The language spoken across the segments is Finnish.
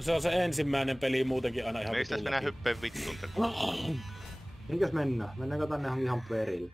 se on se ensimmäinen peli muutenkin aina ihan minä läpi. hyppeen vittuun? Minkäs mennään? Mennäänkö tänne ihan perille?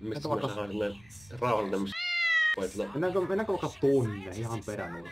Mistä vaikka- silleen rauhallinen missä. Mennäänkö, mennäänkö vaikka tunne ihan perään?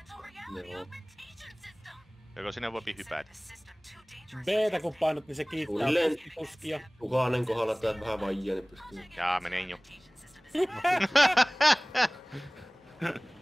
Joo. Joko sinne voi hypätä? B-tä kun painot, niin se kiittää Suunnilleen. tuskia. Tuhannen kohdalla tai vähän vaijia, niin pystyy. Jaa, menen jo.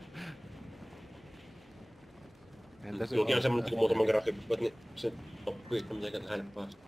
Entä se Tuokin on semmonen, että kun muutaman kerran hyppäät, niin se oppii, että miten lähelle päästä.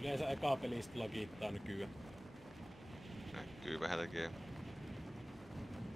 Yleensä eka pelistä lagiittaa nykyään. Näkyy vähän tekee.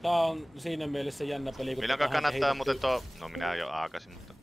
Tää on siinä mielessä jännä peli, kun tätähän kannattaa muuten tuo... No minä jo aakasin, mutta...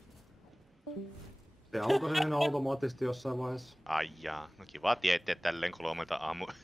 Se alkoi sen automaattisesti jossain vaiheessa. Ai jaa. No kiva tietää tälleen kolmelta aamu.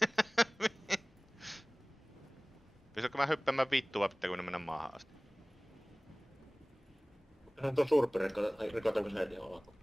Pystytkö mä hyppäämään vittua, pitää kun ne mennä maahan asti? Hän tuo suurpi rikotaanko se heti alkuun?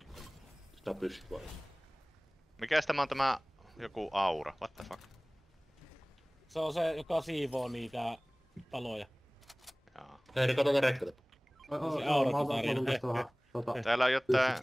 Sitä pystyt vai? Mikäs tämä on tämä joku aura? What the fuck? Se on se, joka siivoo niitä taloja. Jaa. Hei, rikotaan ne rekkat. Ai, ai, Se aura tota, Täällä on jotain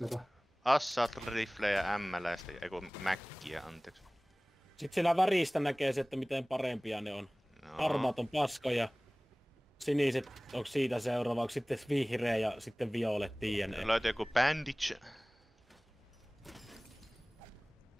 assault riflejä, MLstä, eiku Mäkkiä, anteeksi. Sitten siellä väristä näkee se, että miten parempia ne on. No. Harmaat on paskoja. Siniset onko siitä seuraava, onko sitten vihreä ja sitten violetti jne. Löytyy joku bandage.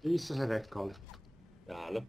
Missä se rekka oli? Täällä.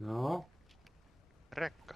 Joo. Rekka.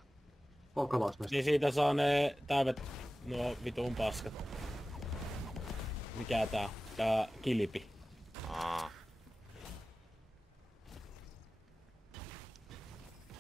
Palkataanko me sitä? Niin siitä saa ne täyvet nuo vitun paskat. Mikä tää? Tää kilpi. Aa.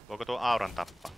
Voiko tuo auran tappaa?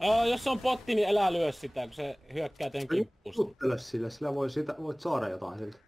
Aa, jos se on potti, niin älä lyö sitä, kun se hyökkää teen kimppuusta. Juttele sille, sillä voi sitä, voit saada jotain siltä.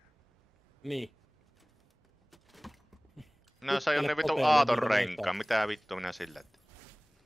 Niin. No se on ne Kokeilla, aaton löytää. Mitä vittu minä sillä että?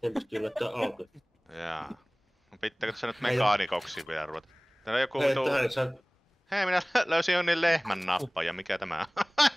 En pystyy laittaa auki. Jaa. No pitääkö se nyt mekaanikoksi vielä ruveta? Täällä on joku sä... Hei, minä löysin jonnin lehmän nappa ja mikä tämä on?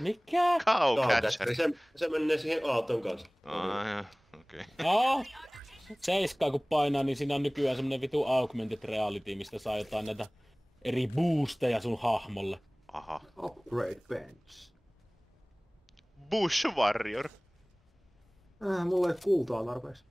Mikä? Cowcatcher. Se, se menee siihen auton kanssa. Aa, joo, okei. Aa! Seiskaa kun painaa, niin siinä on nykyään semmonen vitu augmented reality, mistä saa jotain näitä eri boosteja sun hahmolle. Aha. Upgrade bench. Bush Warrior. Äh, mulla ei kultaa tarpeeksi.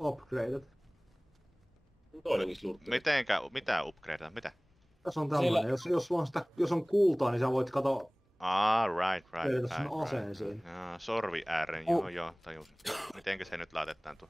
Upgraded. Toinenkin. Mitenkä, mitä upgradeata, mitä? Tässä on tämmönen. Siellä- Jos, jos, on sitä, jos on kultaa, niin sä voit katsoa Ah, right, right, right, right. aseen siinä. Jaa, sorvi äären, Uh. joo, joo, tajus. Mitenkä se nyt laitetaan tuo?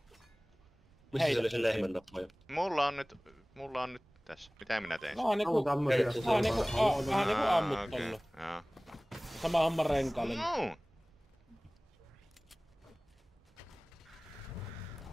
Missä se oli se sen lehmän nappaja? Mulla on nyt, mulla on nyt tässä. Mitä minä teen? Vähän Täällä on niinku. Hei, vähän niinku, vähän niinku ammut. Jaa. Sama homma renkaalle. No.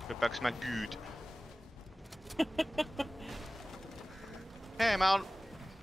Hyppääks mä kyyt? Hei, mä on...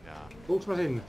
Jaa. Tuuks mä sinne?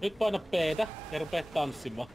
Nyt paina P:tä ja rupee tanssimaan.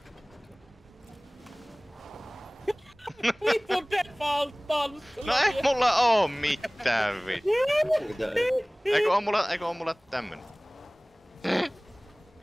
Vitun default tanssi! No ei mulla oo mitään vi. Mitä ei? Eikö oo mulla, eikö oo mulla tämmönen?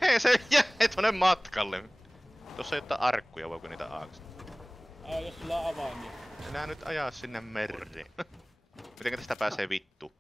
Hei, se jäi tonne matkalle. Tossa ei jotain arkkuja, voiko niitä aaksta? Aa, jos sulla on avaimia. Enää nyt ajaa sinne mereen. Mitenkä tästä pääsee vittu?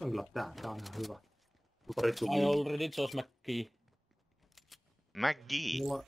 On kyllä tää, tää on ihan hyvä. Pari I already chose McKee. McGee. Mulla,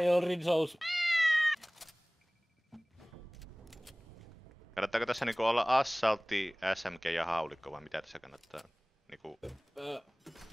I already chose... Kannattaako tässä niinku olla assaltti, SMG ja haulikko vai mitä tässä kannattaa? Niinku, Ö,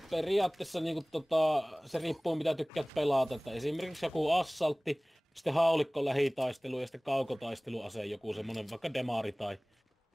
periaatteessa niinku tota, se riippuu mitä tykkäät pelata, että esimerkiksi joku assaltti, sitten haulikko lähitaistelu ja sitten kaukotaisteluase joku semmonen vaikka demari tai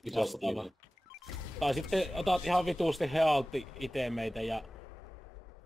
Iso vastaava. Tai sitten otat ihan vituusti healti itemeitä ja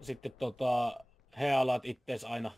sitten tota, healaat ittees aina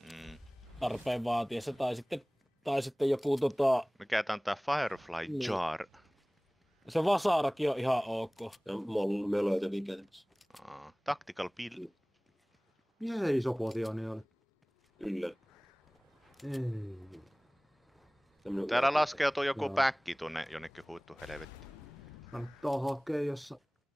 mm, tarpeen vaatiessa. Tai sitten, tai sitten joku tota, mikä tää on tää Firefly Niin. Jar? se vasarakin on ihan ok. Ja mulla me löytää vikätämässä. Aa, tactical Bill. missä se iso potioni oli? Kyllä. Ei. Tämmönen- Täällä laskeutuu joku Joo. päkki tuonne jonnekin huittu helvettiin. Kannattaa hakea jossa...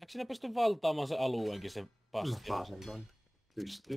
Eikö sinä pysty valtaamaan se alueenkin se Mä pasti? pääsen tonne. Pystyy.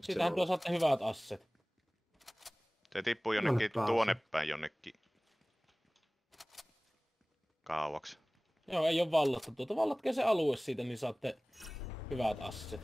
Siitähän tuo saatte hyvät asset. Se tippuu jonnekin pääsee. tuonne päin jonnekin. Kauaksi. Joo, ei oo vallattu tuota. Vallatkaa se alue siitä, niin saatte hyvät asset.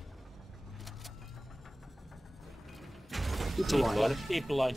Zipline. Zipline.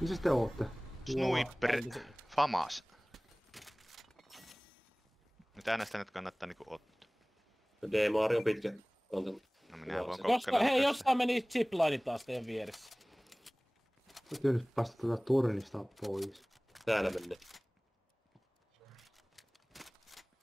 Missä te ootte? Sniper. Se- Famas. Mitä näistä nyt kannattaa niinku ottaa? D-maari on pitkä. No minä voin kokeilla. hei, jossain meni zipline taas teidän vieressä. Täytyy nyt päästä tätä turnista pois. Täällä mennään.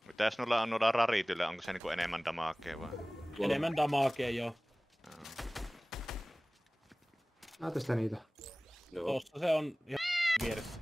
Mitäs noilla on noilla rarityillä? Onko se niinku enemmän damakea vai? Enemmän damakea joo. Näytä sitä niitä. Joo. Tossa se on ihan vieressä.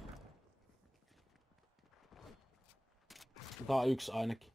Tää on yksi ainakin.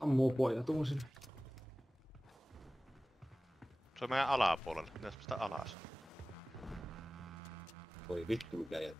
Ammuu poja tuun sinne. Se on meidän alapuolella. Pitäis päästä alas. Voi vittu mikä jää.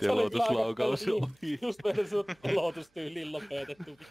Teloituslaukaus ohi. Just meidän sut pelotustyyliin lopetettu.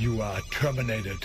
You are terminated.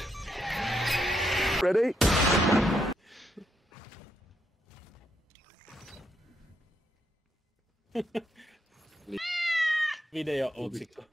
Video otsikko.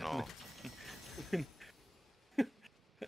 No.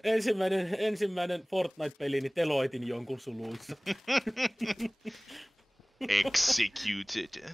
Ensimmäinen, ensimmäinen Fortnite-peli, niin teloitin jonkun suluissa. Executed.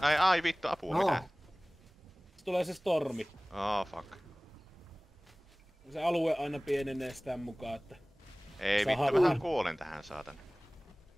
ai ai vittu, apua, No. mitä? Tulee se stormi. Oh fuck. Se alue aina pienenee sitä mukaan, että Ei Saha- vittu, vähän kuolen tähän saatan.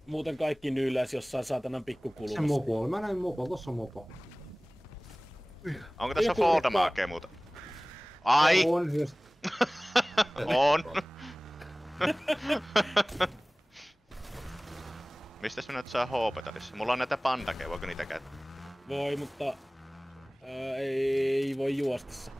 muuten kaikki nyyläis jossain saatanan Se pikkukulmassa. mopo. Mä näin mopo. Tossa on mopo. Onko tässä damakea muuta? Ai! On, jos... On! Mistäs minä nyt saa hoopeta tässä? Mulla on näitä pandakeja, voiko niitä käyttää? Voi, mutta ää, ei voi juosta se.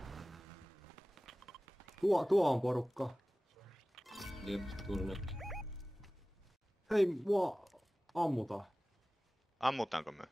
Tuo, tuo on porukka. Jep, näkyy. Hei, mua ammutaan. Ammutaanko me?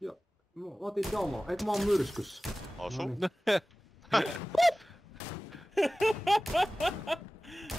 Joo. Mä otin dama. Eikö mä oon myrskyssä? Osu? No niin.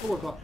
Tulkaa.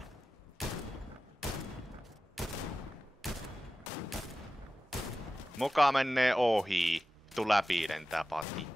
Muka menee ohi. Tu läpi lentää pati.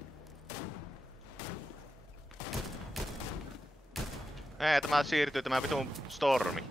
Ei, tämä siirtyy tämä vitun stormi.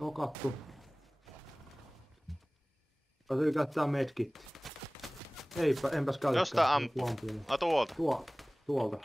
Nokattu. Täytyy käyttää medkit. Eipä, enpäs käytä. Josta ampuu. A tuolta. Tuo, tuolta.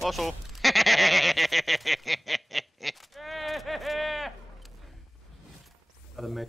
Osu.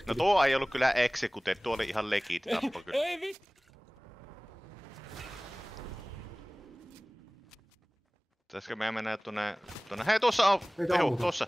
No tuo ei ollut kyllä execute, tuo oli ihan legit tappo kyllä. Ei vittu. Pitäisikö meidän mennä tuonne... tuonne... Hei tuossa on! Ei Tehu, ammuta. tuossa.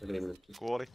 Neljä minuuttia. Kuoli.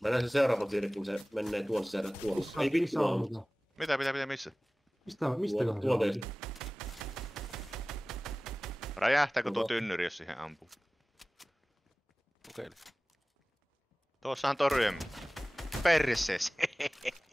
Mä näen sen seuraavan kun se menee tuon sisällä tuolla. Missä, Ei vittu ammutaan? Mitä, mitä, mitä, missä? Mistä, mistä tuolta on? just. Räjähtääkö tuo tynnyri, jos siihen ampuu? Kokeile. Tuossahan torjuemme. Persees.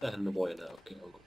Tähän ne voi enää oikein, onko?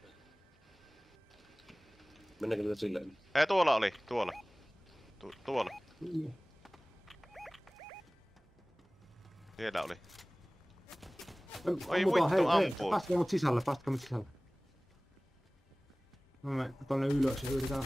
Mennäänkö tätä silleen? Hei, tuolla oli, tuolla. Tu- tuolla. Niin. Siellä oli. Oi vittu, hei, hei, ampuu. Päästäkää mut sisälle, päästäkää mut sisälle. Mä menen tonne ylös ja yritän...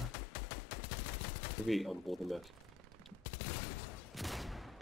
Hyvin ampuu tämäkin.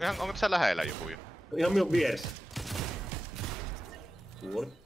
Ihan, onko tässä lähellä joku jo? Ihan minun vieressä. Tuoli.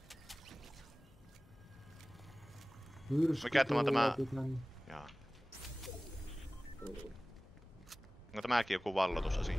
Mikä tämä tämä... Jaa. Onko no tämäkin joku vallotusasi.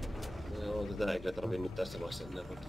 No joo, tätä ei kyllä tarvii nyt tässä vaiheessa enää, mutta...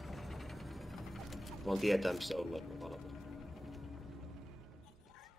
Vaan tietää missä ollaan, kun valvon.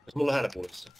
Jos mulla härpuulissa.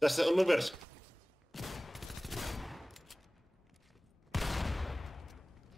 Tässä on numeros.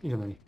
Mikä meni?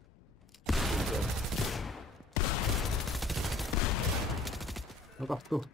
No kattuu.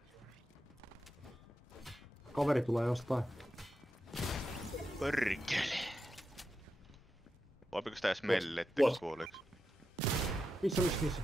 Kaveri tulee jostain. Pörkele. Voipiko sitä edes vuos- kuoliks? Missä, missä, missä?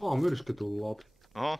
Aa, myrsky tullut. Oho,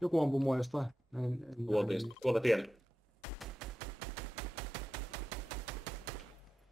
Joku ampuu mua jostain. En, en, Tuolta, en, tuolta tiellä.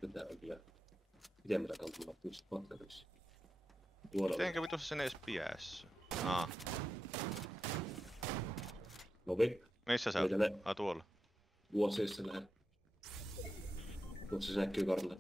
Tätä on kyllä. Kantamalla pystyy matkavissa? Tuolla on. mitenkä vitus sen edes piässä? Aa, Novi. missä sä oot? Ne Aa, tuolla. vuosissa lähde. Tuossa se näkyy kartalla.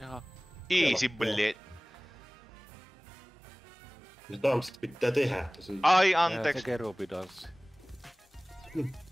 Jaha. Easy bullet. Ne tanssit pitää tehdä. Ai, Jää se anteeksi. 嗯。